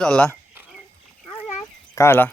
चालला. काय आला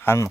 हाण मग.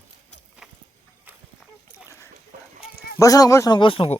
बसू नको बसू नको बसू नको.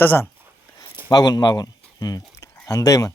तसा मागून मागून. हम्म. दे म्हण.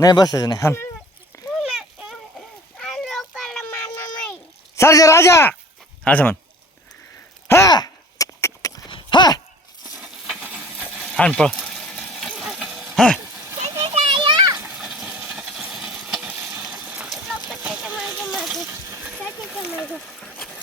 नाही बसायचं नाही. सर जे राजा! असं म्हण. हा! हा! हाण पळ हा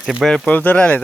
ते बैल पळू तर राहिले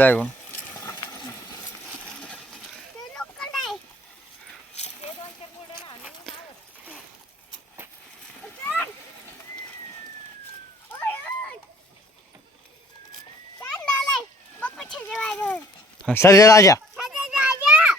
हा, सरजा राजा भूक लागली त्यांना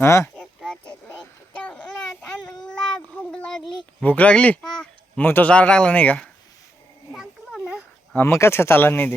हा? भूक लागली? मग तो चारा टाकला नाही का? हा मग कसं का चालला नाही ते?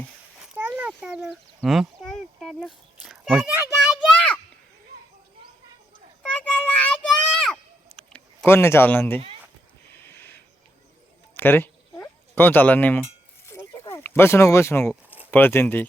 हम्म? मग कोण नाही चालणार ते? का कोण चालणार नाही मग? बसू नको बसू नको. पळते ती.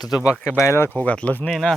तर तो बघ बायला खाऊ घातलंच नाही ना.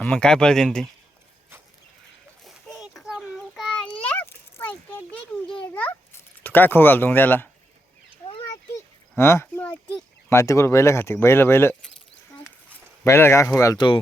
मग काय पळते ती? तू काय खाऊ घालतो मग त्याला? हां माती. करून बैल खाते? बैल बैल. बैला काय खाऊ घालतो?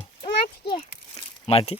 माती.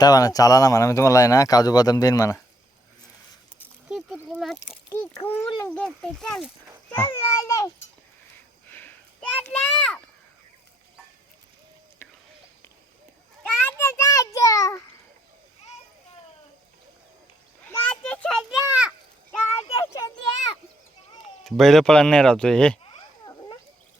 त्या म्हणा चाला ना म्हणा मी तुम्हाला आहे ना काजू बदाम देईन म्हणा. बैल पळायला नाही राहतो हे.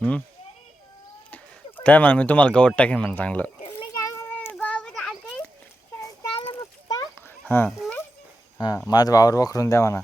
हम्म? त्या म्हणा मी तुम्हाला गवत टाकेन म्हणा चांगलं. हां. हां माझं वावर वखरून द्या म्हणा.